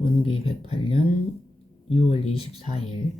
문기 108년 6월 24일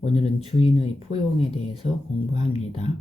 오늘은 주인의 포용에 대해서 공부합니다.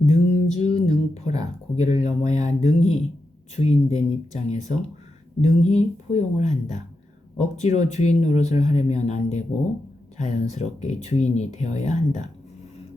능주 능포라 고개를 넘어야 능히 주인된 입장에서 능히 포용을 한다. 억지로 주인 노릇을 하려면 안 되고 자연스럽게 주인이 되어야 한다.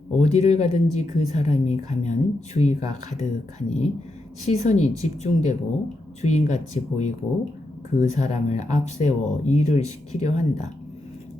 어디를 가든지 그 사람이 가면 주의가 가득하니 시선이 집중되고 주인같이 보이고 그 사람을 앞세워 일을 시키려 한다.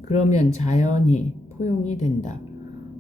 그러면 자연히 포용이 된다.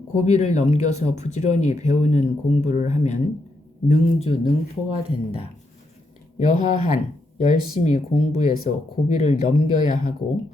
고비를 넘겨서 부지런히 배우는 공부를 하면 능주 능포가 된다. 여하한 열심히 공부해서 고비를 넘겨야 하고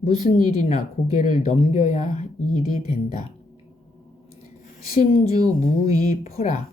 무슨 일이나 고개를 넘겨야 일이 된다. 심주 무의 포라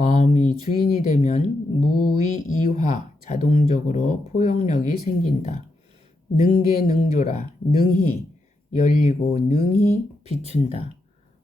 마음이 주인이 되면 무의 이화 자동적으로 포용력이 생긴다. 능계 능조라 능히 열리고 능히 비춘다.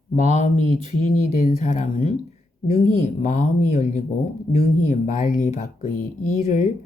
마음이 주인이 된 사람은 능히 마음이 열리고 능히 말리 밖의 일을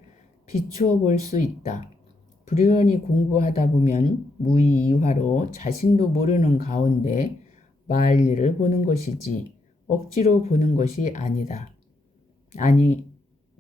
비추어 볼 수 있다. 부지런히 공부하다 보면 무의이화로 자신도 모르는 가운데 말리를 보는 것이지 억지로 보는 것이 아니다. 아니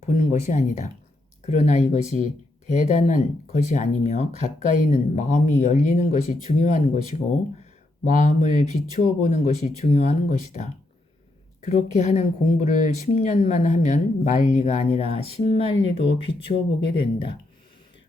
보는 것이 아니다. 그러나 이것이 대단한 것이 아니며 가까이는 마음이 열리는 것이 중요한 것이고 마음을 비추어 보는 것이 중요한 것이다. 그렇게 하는 공부를 10년만 하면 말리가 아니라 10만리도 비추어 보게 된다.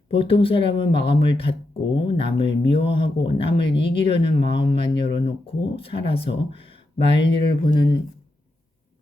보통 사람은 마음을 닫고 남을 미워하고 남을 이기려는 마음만 열어놓고 살아서 말리를 보는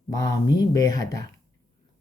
마음이 매하다.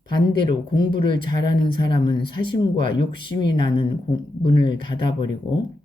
반대로 공부를 잘하는 사람은 사심과 욕심이 나는 문을 닫아버리고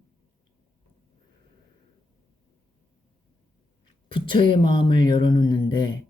부처의 마음을 열어놓는데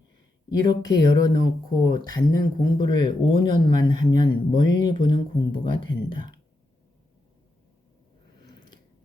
이렇게 열어놓고 닫는 공부를 5년만 하면 멀리 보는 공부가 된다.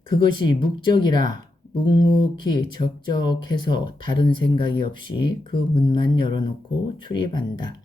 그것이 묵적이라 묵묵히 적적해서 다른 생각이 없이 그 문만 열어놓고 출입한다.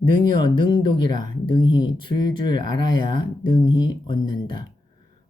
능여 능독이라 능히 줄줄 알아야 능히 얻는다.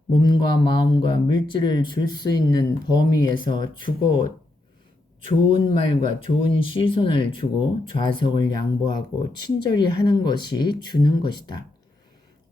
몸과 마음과 물질을 줄 수 있는 범위에서 주고 좋은 말과 좋은 시선을 주고 좌석을 양보하고 친절히 하는 것이 주는 것이다.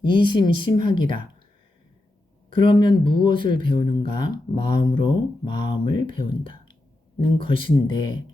이심심학이라. 그러면 무엇을 배우는가? 마음으로 마음을 배운다는 것인데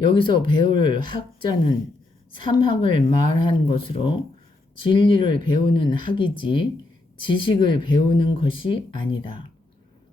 여기서 배울 학자는 삼학을 말한 것으로 진리를 배우는 학이지 지식을 배우는 것이 아니다.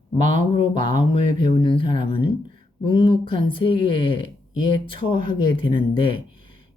마음으로 마음을 배우는 사람은 묵묵한 세계에 처하게 되는데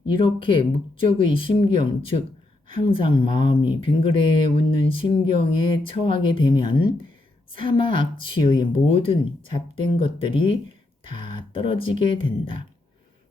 이렇게 묵적의 심경, 즉 항상 마음이 빙그레 웃는 심경에 처하게 되면 사마악취의 모든 잡된 것들이 다 떨어지게 된다.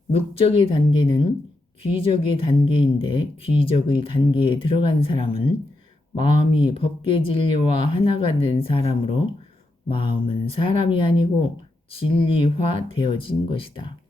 묵적의 단계는 귀적의 단계인데 귀적의 단계에 들어간 사람은 마음이 법계 진리와 하나가 된 사람으로 마음은 사람이 아니고 진리화 되어진 것이다.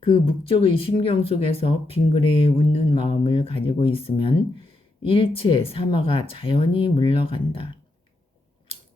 그 묵적의 심경 속에서 빙그레 웃는 마음을 가지고 있으면 일체 사마가 자연히 물러간다.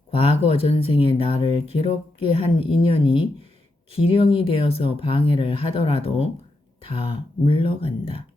과거 전생에 나를 괴롭게 한 인연이 기령이 되어서 방해를 하더라도 다 물러간다.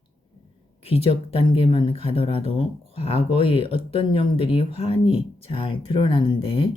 귀적 단계만 가더라도 과거의 어떤 영들이 환히 잘 드러나는데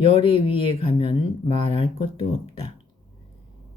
열의 위에 가면 말할 것도 없다.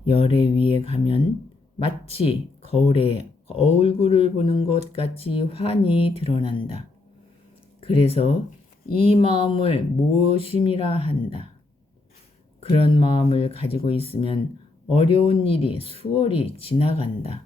열의 위에 가면 마치 거울에 얼굴을 보는 것 같이 환히 드러난다. 그래서 이 마음을 무엇임이라 한다. 그런 마음을 가지고 있으면 어려운 일이 수월히 지나간다.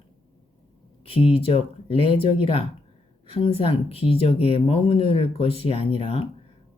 귀적, 내적이라 항상 귀적에 머무를 것이 아니라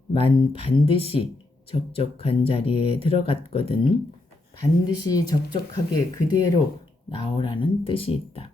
만 반드시 적적한 자리에 들어갔거든 반드시 적적하게 그대로 나오라는 뜻이 있다.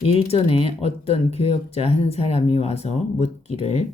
일전에 어떤 교역자 한 사람이 와서 묻기를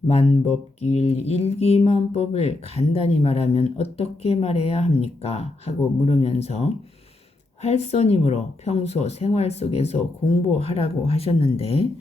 만법길 일기만법을 간단히 말하면 어떻게 말해야 합니까? 하고 물으면서 활선임으로 평소 생활 속에서 공부하라고 하셨는데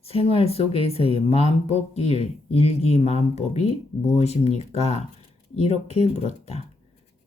생활 속에서의 마음뽑기 일기마음법이 무엇입니까? 이렇게 물었다.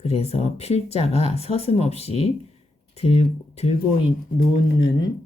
그래서 필자가 서슴없이 들, 들고 있- 놓는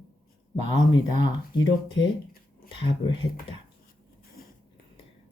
마음이다. 이렇게 답을 했다.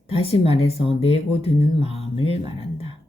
다시 말해서 내고 드는 마음을 말한다.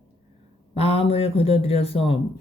마음을 걷어들여서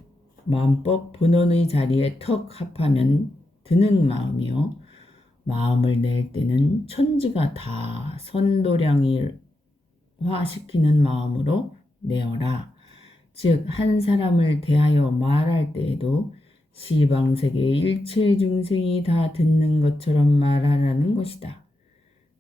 마음법 본원의 자리에 턱 합하면 드는 마음이요. 마음을 낼 때는 천지가 다 선도량일화 시키는 마음으로 내어라. 즉, 한 사람을 대하여 말할 때에도 시방 세계의 일체 중생이 다 듣는 것처럼 말하라는 것이다.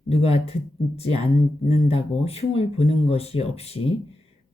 누가 듣지 않는다고 흉을 보는 것이 없이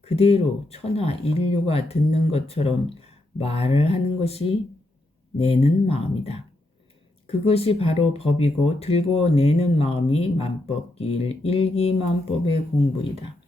그대로 천하 인류가 듣는 것처럼 말을 하는 것이 내는 마음이다. 그것이 바로 법이고 들고 내는 마음이 만법길 일기만법의 공부이다.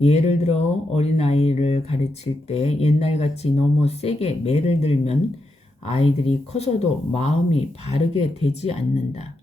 예를 들어 어린아이를 가르칠 때 옛날같이 너무 세게 매를 들면 아이들이 커서도 마음이 바르게 되지 않는다.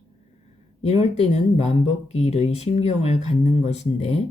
이럴 때는 만법길의 심경을 갖는 것인데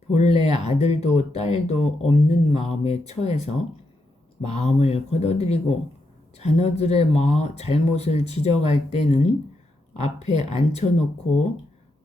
본래 아들도 딸도 없는 마음에 처해서 마음을 걷어들이고 자녀들의 마, 잘못을 지적할 때는 앞에 앉혀놓고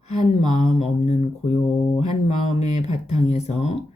한 마음 없는 고요한 마음의 바탕에서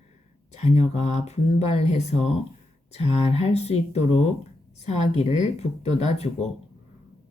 자녀가 분발해서 잘 할 수 있도록 사기를 북돋아 주고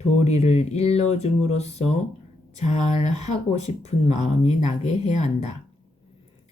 도리를 일러 줌으로써 잘 하고 싶은 마음이 나게 해야 한다.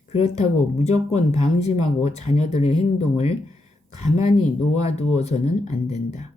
그렇다고 무조건 방심하고 자녀들의 행동을 가만히 놓아두어서는 안 된다.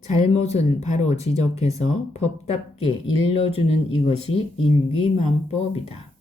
잘못은 바로 지적해서 법답게 일러주는 이것이 일기만법이다.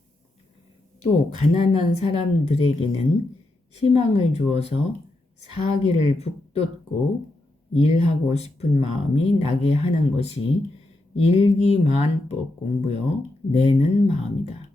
또 가난한 사람들에게는 희망을 주어서 사기를 북돋고 일하고 싶은 마음이 나게 하는 것이 일기만법 공부요 내는 마음이다.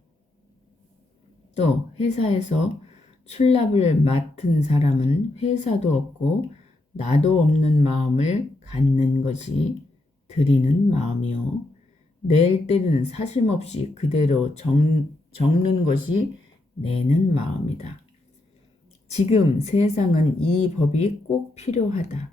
또 회사에서 출납을 맡은 사람은 회사도 없고 나도 없는 마음을 갖는 것이 드리는 마음이요. 낼 때는 사심없이 그대로 적, 적는 것이 내는 마음이다. 지금 세상은 이 법이 꼭 필요하다.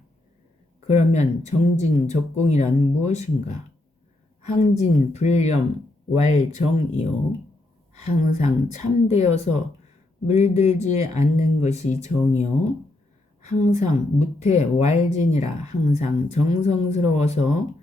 그러면 정진적공이란 무엇인가? 항진 불념 왈정이요. 항상 참되어서 물들지 않는 것이 정이요. 항상 무태 왈진이라 항상 정성스러워서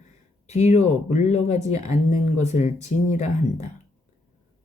뒤로 물러가지 않는 것을 진이라 한다.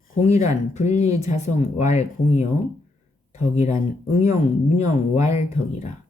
공이란 분리자성 왈공이요. 덕이란 응용 문영 왈덕이라.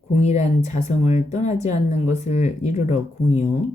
공이란 자성을 떠나지 않는 것을 이르러 공이요.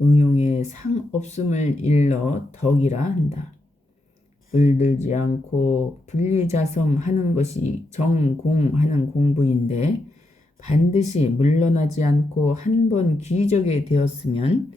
응용의 상 없음을 일러 덕이라 한다. 물들지 않고 분리자성 하는 것이 정공하는 공부인데 반드시 물러나지 않고 한번 기적에 되었으면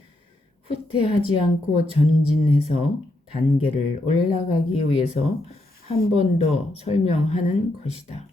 후퇴하지 않고 전진해서 단계를 올라가기 위해서 한 번 더 설명하는 것이다.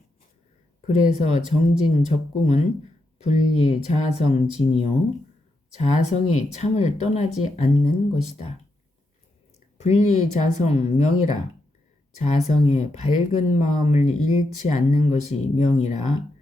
그래서 정진적궁은 분리 자성진이요. 자성이 참을 떠나지 않는 것이다. 분리자성 명이라 자성의 밝은 마음을 잃지 않는 것이 명이라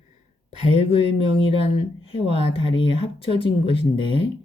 밝을 명이란 해와 달이 합쳐진 것인데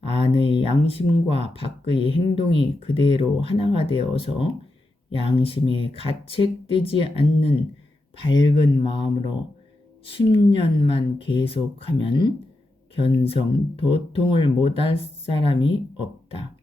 안의 양심과 밖의 행동이 그대로 하나가 되어서 양심에 가책되지 않는 밝은 마음으로 10년만 계속하면 견성 도통을 못할 사람이 없다.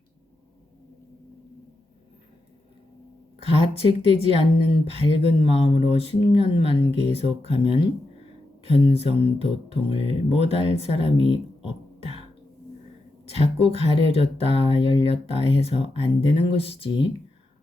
가책되지 않는 밝은 마음으로 10년만 계속하면 견성 도통을 못할 사람이 없다. 자꾸 가려졌다 열렸다 해서 안 되는 것이지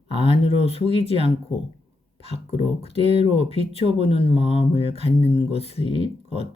안으로 속이지 않고 밖으로 그대로 비춰보는 마음을 갖는 것의 것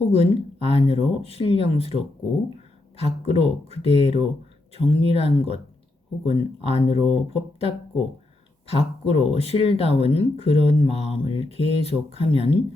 혹은 안으로 신령스럽고 밖으로 그대로 정밀한 것 혹은 안으로 법답고 밖으로 실다운 그런 마음을 계속하면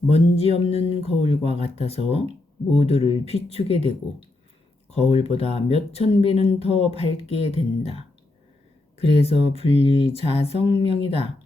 먼지 없는 거울과 같아서 모두를 비추게 되고 거울보다 몇천 배는 더 밝게 된다. 그래서 분리자성명이다.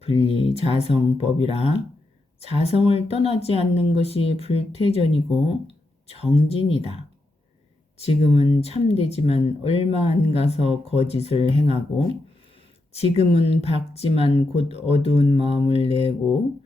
분리자성법이라 자성을 떠나지 않는 것이 불퇴전이고 정진이다. 지금은 참되지만 얼마 안 가서 거짓을 행하고 지금은 밝지만 곧 어두운 마음을 내고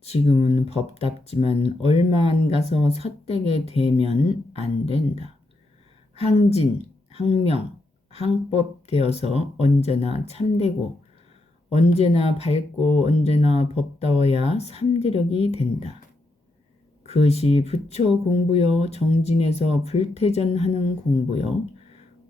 지금은 법답지만 얼마 안 가서 삿되게 되면 안 된다. 항진, 항명, 항법 되어서 언제나 참되고 언제나 밝고 언제나 법다워야 삼대력이 된다. 그것이 부처 공부요 정진에서 불퇴전하는 공부요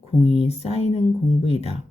공이 쌓이는 공부이다.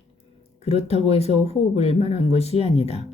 그렇다고 해서 호흡을 말한 것이 아니다.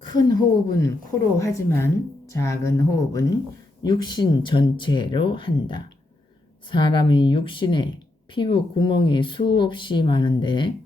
큰 호흡은 코로 하지만 작은 호흡은 육신 전체로 한다. 사람의 육신에 피부 구멍이 수없이 많은데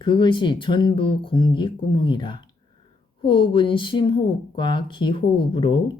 그것이 전부 공기 구멍이라. 호흡은 심호흡과 기호흡으로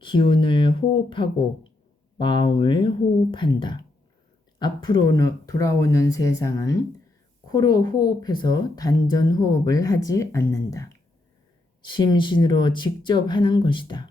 기운을 호흡하고 마음을 호흡한다. 앞으로 돌아오는 세상은 코로 호흡해서 단전 호흡을 하지 않는다. 심신으로 직접 하는 것이다.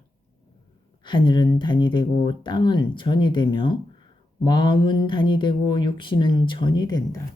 하늘은 단이 되고 땅은 전이 되며 마음은 단이 되고 육신은 전이 된다.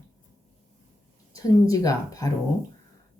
천지가 바로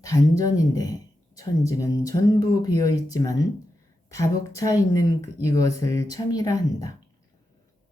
단전인데 천지는 전부 비어 있지만 다북차 있는 그- 이것을 참이라 한다.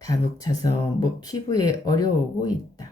다북차서 뭐 피부에 어려우고 있다.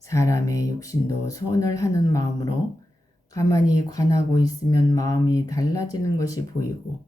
사람의 육신도 선을 하는 마음으로 가만히 관하고 있으면 마음이 달라지는 것이 보이고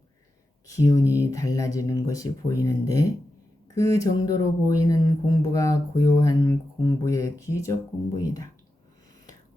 기운이 달라지는 것이 보이는데 그 정도로 보이는 공부가 고요한 공부의 기적 공부이다.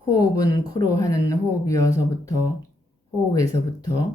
호흡은 코로 하는 호흡이어서부터 호흡에서부터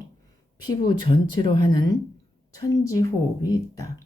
피부 전체로 하는 천지 호흡이 있다.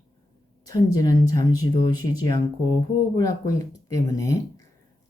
천지는 잠시도 쉬지 않고 호흡을 하고 있기 때문에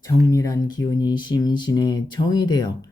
정밀한 기운이 심신에 정이 되어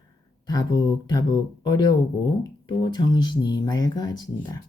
다북다북 어려우고 또 정신이 맑아진다.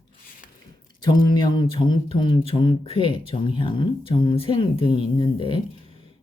정명, 정통, 정쾌, 정향, 정생 등이 있는데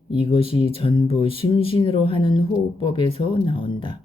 이것이 전부 심신으로 하는 호흡법에서 나온다.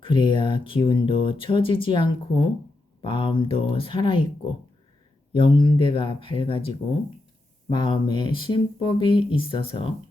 그래야 기운도 처지지 않고 마음도 살아있고 영대가 밝아지고 마음에 신법이 있어서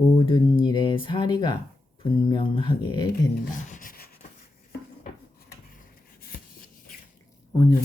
모든 일의 사리가 분명하게 된다. 오늘은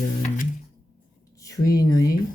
주인의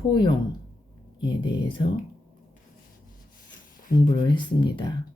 포용에 대해서 공부를 했습니다.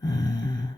아,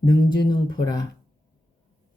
능주능포라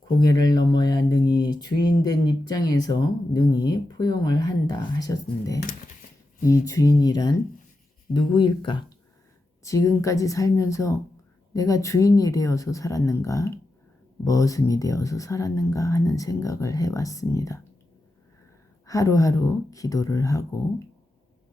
고개를 넘어야 능이 주인된 입장에서 능이 포용을 한다 하셨는데 이 주인이란 누구일까? 지금까지 살면서 내가 주인이 되어서 살았는가? 머슴이 되어서 살았는가 하는 생각을 해봤습니다. 하루하루 기도를 하고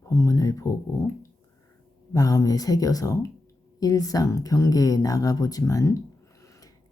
본문을 보고 마음에 새겨서 일상 경계에 나가보지만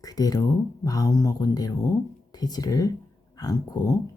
그대로 마음먹은 대로 되지를 않고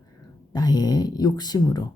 나의 욕심으로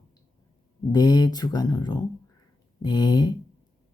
내 주관으로 내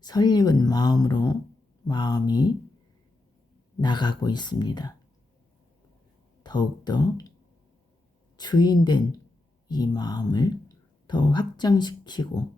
설익은 마음으로 마음이 나가고 있습니다. 더욱더 주인된 이 마음을 더 확장시키고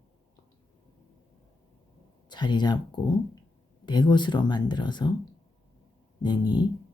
자리 잡고 내 것으로 만들어서 능히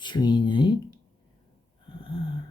주인의 어,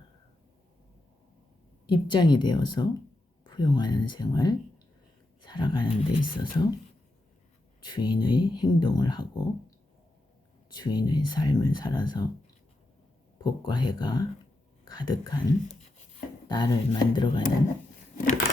입장이 되어서 포용하는 생활 살아가는 데 있어서 주인의 행동을 하고 주인의 삶을 살아서 복과 해가 가득한 나를 만들어가는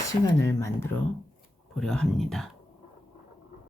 시간을 만들어 보려 합니다.